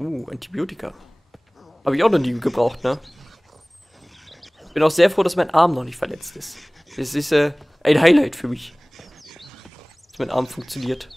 Uh, Antibiotika. Habe ich auch noch nie gebraucht, ne? Bin auch sehr froh, dass mein Arm noch nicht verletzt ist. Das ist äh, ein Highlight für mich. Dass mein Arm funktioniert.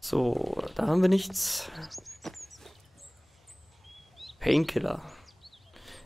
So, da haben wir nichts. Painkiller.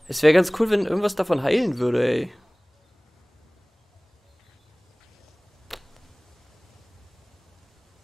Es wäre ganz cool, wenn irgendwas davon heilen würde, ey.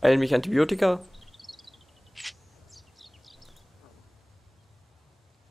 Heilen mich Antibiotika?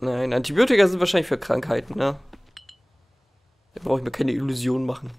Nein, Antibiotika sind wahrscheinlich für Krankheiten, ne? Da brauche ich mir keine Illusionen machen.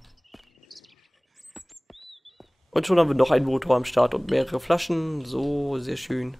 Und schon haben wir noch einen Motor am Start und mehrere Flaschen. So, sehr schön.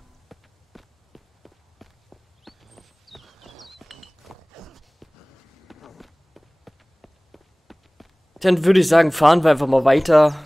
Dann würde ich sagen, fahren wir einfach mal weiter.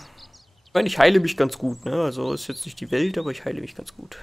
Ich meine, ich heile mich ganz gut, ne? Also ist jetzt nicht die Welt, aber ich heile mich ganz gut.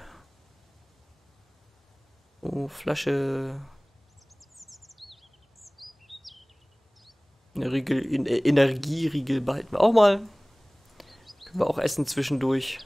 Oh, Flasche. Riegel, Energieriegel behalten wir auch mal. Können wir auch essen zwischendurch.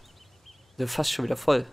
Sind fast schon wieder voll.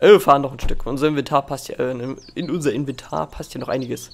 Äh, wir fahren noch ein Stück. Unser Inventar passt ja, äh, in unser Inventar passt ja noch einiges.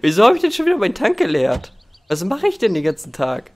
Wieso habe ich denn schon wieder meinen Tank geleert? Was mache ich denn den ganzen Tag?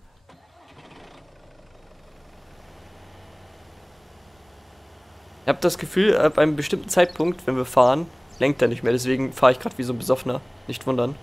Ich habe das Gefühl, ab einem bestimmten Zeitpunkt, wenn wir fahren, lenkt er nicht mehr. Deswegen fahre ich gerade wie so ein Besoffener. Nicht wundern.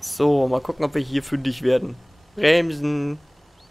So, mal gucken, ob wir hier fündig werden. Bremsen.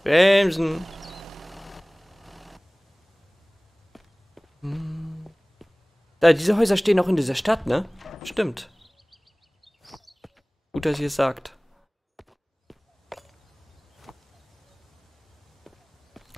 Bremsen. Hm. Da, diese Häuser stehen auch in dieser Stadt, ne? Stimmt. Gut, dass ihr es sagt.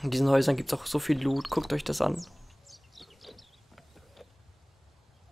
In diesen Häusern gibt es auch so viel Loot. Guckt euch das an.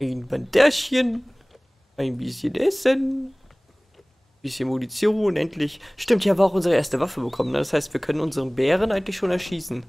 Ein Banderchen. Ein bisschen Essen. Bisschen Munition, endlich. Stimmt, hier haben wir auch unsere erste Waffe bekommen. Ne? Das heißt, wir können unseren Bären eigentlich schon erschießen.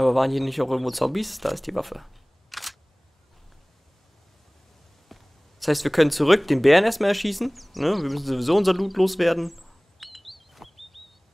Aber waren hier nicht auch irgendwo Zombies? Da ist die Waffe. Das heißt, wir können zurück den Bären erstmal erschießen. Ne? Wir müssen sowieso unser Loot loswerden.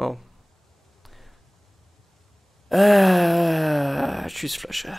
Oh. Äh, Schießflasche.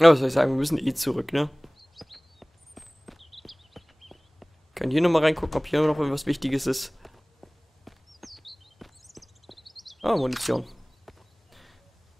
Ja, was soll ich sagen? Wir müssen eh zurück, ne? Kann hier nochmal reingucken, ob hier noch irgendwas Wichtiges ist. Ah, Munition.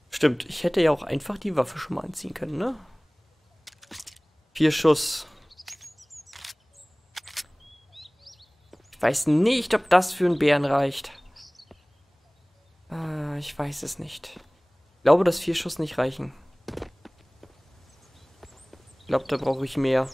Stimmt, ich hätte ja auch einfach die Waffe schon mal anziehen können, ne? Vier Schuss. Ich weiß nicht, ob das für einen Bären reicht. Äh, ich weiß es nicht. Ich glaube, dass vier Schuss nicht reichen. Ich glaube, da brauche ich mehr.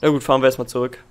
Na gut, fahren wir erstmal zurück.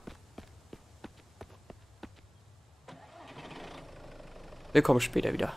Wir kommen später wieder.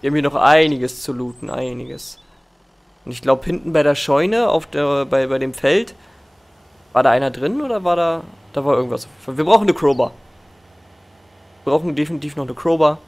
Wir haben hier noch einiges zu looten, einiges. Und ich glaube, hinten bei der Scheune, auf der, bei, bei dem Feld, war da einer drin oder war da, da war irgendwas. Wir brauchen eine Crowbar. Wir brauchen definitiv noch eine Crowbar.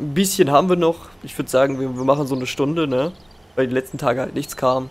Ein bisschen haben wir noch. Ich würde sagen, wir, wir machen so eine Stunde, ne? Weil die letzten Tage halt nichts kam.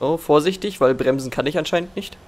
Oh, vorsichtig, weil bremsen kann ich anscheinend nicht.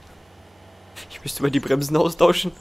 Ich müsste mal die Bremsen austauschen.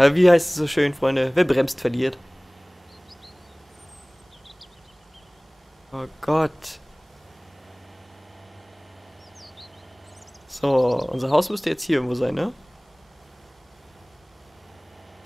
Ja, wie heißt es so schön, Freunde? Wer bremst, verliert. Oh Gott. So, unser Haus müsste jetzt hier irgendwo sein, ne?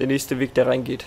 Der nächste Weg, der reingeht.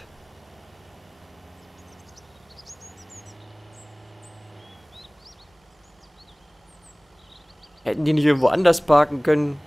Hätten die nicht irgendwo anders parken können?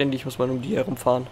Ständig muss man um die herumfahren.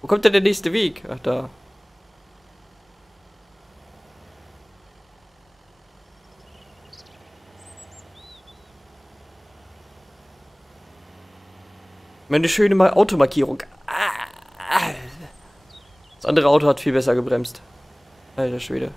Wo kommt denn der nächste Weg? Ach, da. Meine schöne Automarkierung. Das andere Auto hat viel besser gebremst. Alter Schwede.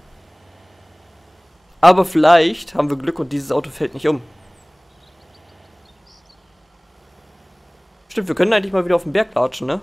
Aber vielleicht haben wir Glück und dieses Auto fällt nicht um. Stimmt, wir können eigentlich mal wieder auf den Berg latschen, ne?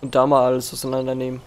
Und da mal alles auseinandernehmen.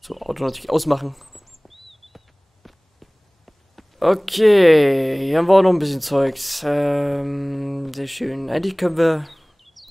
So, Auto natürlich ausmachen. Okay, hier haben wir auch noch ein bisschen Zeugs. Ähm, sehr schön. Eigentlich können wir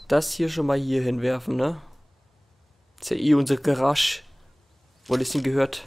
das hier schon mal hier hinwerfen, ne? Das ist ja eh unser Garage. Wo das denn gehört.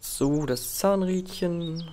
So, das Zahnrädchen.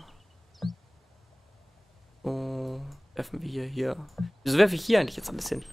Oh, werfen wir hier, hier. Wieso werfe ich hier eigentlich jetzt alles hin?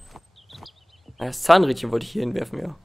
Das Zahnrädchen wollte ich hier hinwerfen, ja.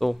So.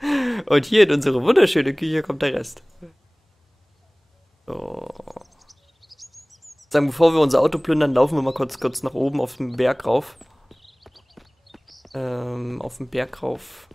Und hier in unsere wunderschöne Küche kommt der Rest. So. Sagen, bevor wir unser Auto plündern, laufen wir mal kurz, kurz nach oben auf den Berg rauf. Ähm, auf den Berg rauf.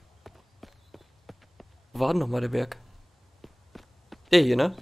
Wo war denn nochmal der Berg? Der hier, ne?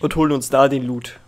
Und holen uns da den Loot.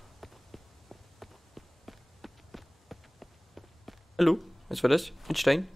Hallo, was war das? Ein Stein?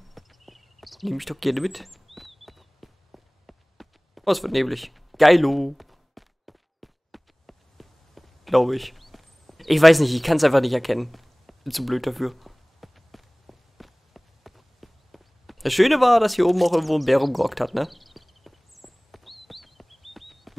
Nehme ich doch gerne mit. Oh, es wird neblig. Geilo. Glaube ich. Ich weiß nicht, ich kann es einfach nicht erkennen. Bin zu blöd dafür. Das Schöne war, dass hier oben auch irgendwo ein Bär rumgehockt hat, ne?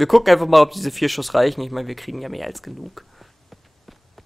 Wir gucken einfach mal, ob diese vier Schuss reichen. Ich meine, wir kriegen ja mehr als genug.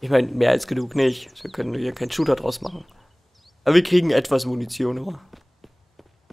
Ich meine, mehr als genug nicht. Wir können hier keinen Shooter draus machen. Aber wir kriegen etwas Munition immer.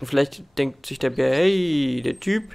Und vielleicht denkt sich der Bär, hey, der Typ,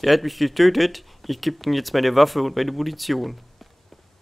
der hat mich getötet. Ich gebe ihm jetzt meine Waffe und meine Munition.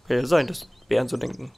Kann ja sein, dass Bären so denken.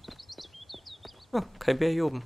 Ah, kein Bär hier oben.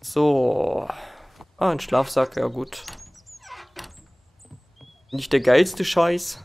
So. Ah, ein Schlafsack, ja gut. Nicht der geilste Scheiß.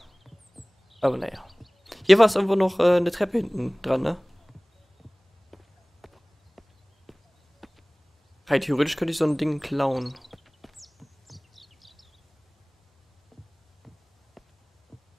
Aber naja. Hier war es irgendwo noch äh, eine Treppe hinten dran, ne? Rein theoretisch könnte ich so ein Ding klauen.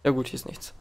Ja gut, hier ist nichts.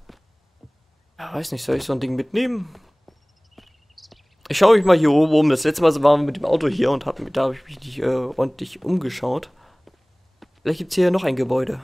Ja, weiß nicht, soll ich so ein Ding mitnehmen? Ich schaue mich mal hier oben um. Das letzte Mal waren wir mit dem Auto hier und hab, da habe ich mich nicht äh, ordentlich umgeschaut. Vielleicht gibt es hier noch ein Gebäude.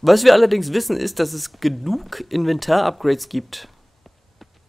Was wir allerdings wissen, ist, dass es genug Inventar-Upgrades gibt.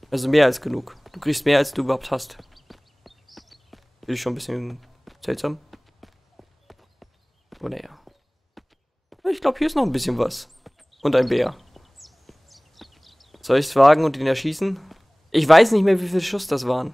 Also mehr als genug. Du kriegst mehr, als du überhaupt hast. Finde ich schon ein bisschen seltsam. Aber naja. Ich glaube, hier ist noch ein bisschen was. Und ein Bär. Soll ich es wagen und ihn erschießen? Ich weiß nicht mehr, wie viele Schuss das waren.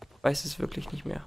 Ich weiß es wirklich nicht mehr.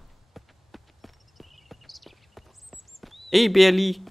Ey, Bärli.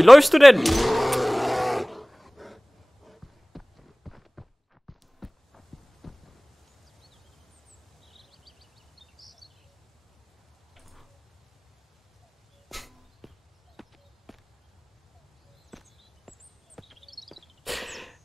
Wie läufst du denn?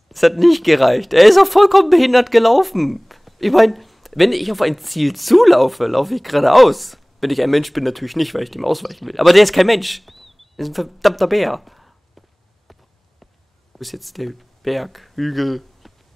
Das hat nicht gereicht. Er ist auch vollkommen behindert gelaufen. Ich meine, wenn ich auf ein Ziel zulaufe, laufe ich geradeaus. Wenn ich ein Mensch bin, natürlich nicht, weil ich dem ausweichen will. Aber der ist kein Mensch. Der ist ein verdammter Bär. Wo ist jetzt der Berg, Hügel,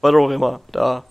was auch immer, da.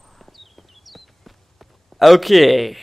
Okay.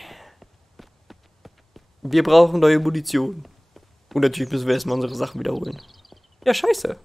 Wir brauchen neue Munition. Und natürlich müssen wir erstmal unsere Sachen wiederholen. Ja, scheiße.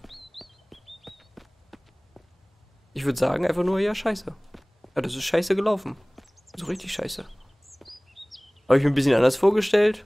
Ich würde sagen einfach nur, ja, scheiße. Ja, das ist scheiße gelaufen. So richtig scheiße. Habe ich mir ein bisschen anders vorgestellt.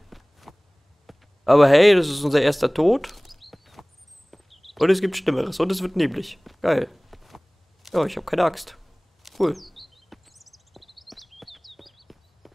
Aber hey, das ist unser erster Tod. Und es gibt Schlimmeres. Und es wird neblig. Geil. Ja, ich habe keine Axt. Cool.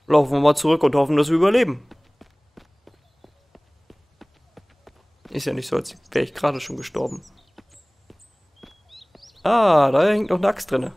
Laufen wir mal zurück und hoffen, dass wir überleben. Ist ja nicht so, als wäre ich gerade schon gestorben. Ah, da hängt noch eine Axt drin.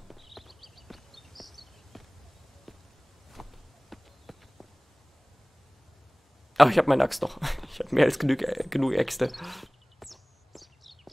Ach, ich habe meine Axt noch. Ich habe mehr als genug, äh, genug Äxte.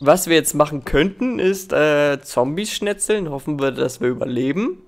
Was wir jetzt machen könnten, ist äh, Zombies schnetzeln. Hoffen wir, dass wir überleben.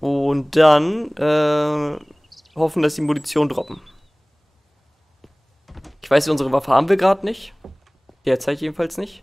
Und dann äh, hoffen, dass die Munition droppen. Ich weiß, unsere Waffe haben wir gerade nicht. Derzeit jedenfalls nicht.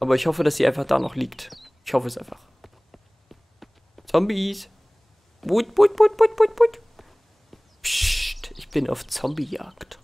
Aber ich hoffe, dass sie einfach da noch liegt. Ich hoffe es einfach. Zombies. Wut, wut, wut, wut, wut, wut. Psst, ich bin auf Zombiejagd.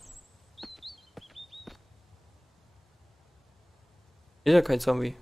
Ist ja kein Zombie.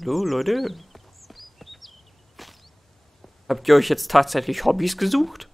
Hallo, Leute. Habt ihr euch jetzt tatsächlich Hobbys gesucht?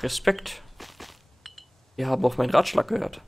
Respekt. Wir haben auch meinen Ratschlag gehört.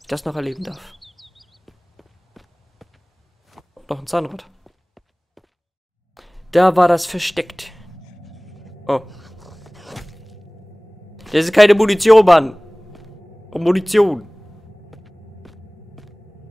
Ich das noch erleben darf. Und noch ein Zahnrad. Da war das versteckt. Oh. Das ist keine Munition, Mann. Oh, Munition.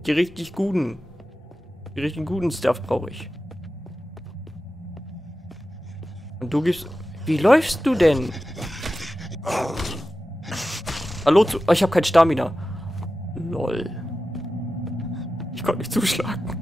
Die richtig guten. Die richtig guten Stuff brauche ich. Und du gibst... Wie läufst du denn? Hallo, zu, oh, ich habe kein Stamina. Lol. Ich konnte nicht zuschlagen.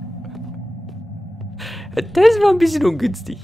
Das war ein bisschen ungünstig.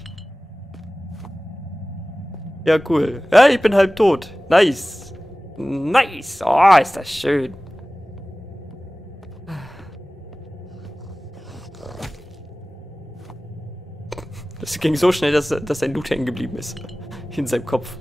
Ja, cool. Ja, ich bin halb tot. Nice. Nice. Oh, ist das schön. Das ging so schnell, dass, dass sein Loot hängen geblieben ist. In seinem Kopf.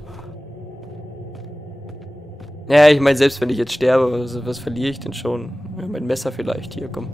Ja, ich meine, selbst wenn ich jetzt sterbe, was, was verliere ich denn schon? Ja, mein Messer vielleicht. Hier, komm.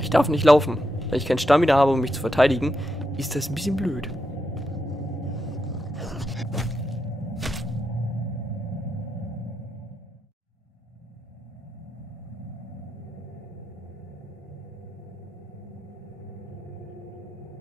Ich darf nicht laufen. Weil ich kein Stamina habe, um mich zu verteidigen, ist das ein bisschen blöd.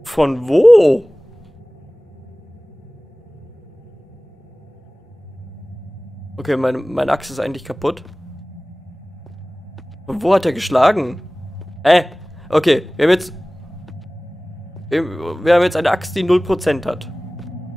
Von wo? Okay, mein, mein Axt ist eigentlich kaputt. Und wo hat er geschlagen? Äh, okay, wir haben jetzt... Wir haben jetzt eine Axt, die 0% hat.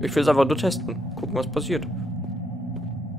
Ich will es einfach nur testen. Gucken, was passiert.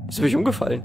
Ist mich umgefallen?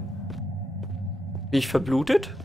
Bin ich verblutet?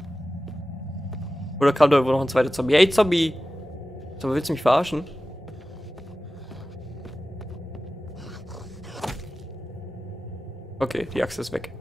Oder kam da irgendwo noch ein zweiter Zombie? Hey, Zombie! Sag willst du mich verarschen? Okay, die Axt ist weg.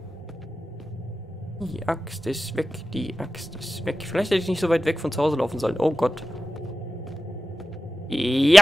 Die Axt ist weg, die Axt ist weg. Vielleicht hätte ich nicht so weit weg von zu Hause laufen sollen. Oh Gott. Ja.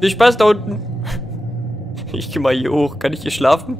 Viel Spaß da unten. Ich geh mal hier hoch. Kann ich hier schlafen?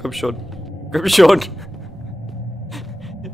Komm schon. Komm schon.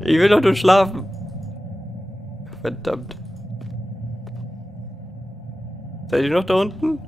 Ich will doch nur schlafen. Verdammt. Seid ihr noch da unten?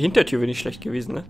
Die Hintertür wäre nicht schlecht gewesen, ne?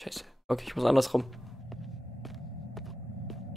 Scheiße. Okay, ich muss andersrum.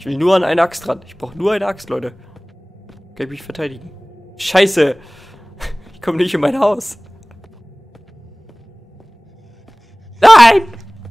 Ich will nur an eine Axt ran. Ich brauche nur eine Axt, Leute. Kann ich mich verteidigen. Scheiße. Komm nicht in mein Haus. Nein!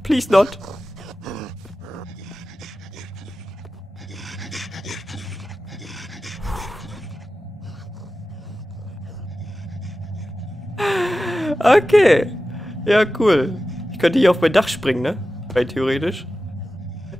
Please not. Okay. Ja, cool. Ich könnte hier auf mein Dach springen, ne? Rein theoretisch.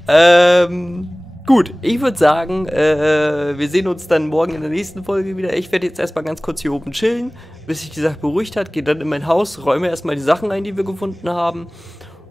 Ähm, gut, ich würde sagen, äh, wir sehen uns dann morgen in der nächsten Folge wieder. Ich werde jetzt erstmal ganz kurz hier oben chillen, bis sich die Sache beruhigt hat. Gehe dann in mein Haus, räume erstmal die Sachen ein, die wir gefunden haben.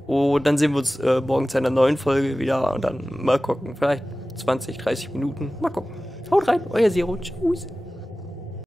Und dann sehen wir uns äh, morgen zu einer neuen Folge wieder und dann mal gucken. Vielleicht 20, 30 Minuten. Mal gucken. Haut rein, euer Zero. Tschüss.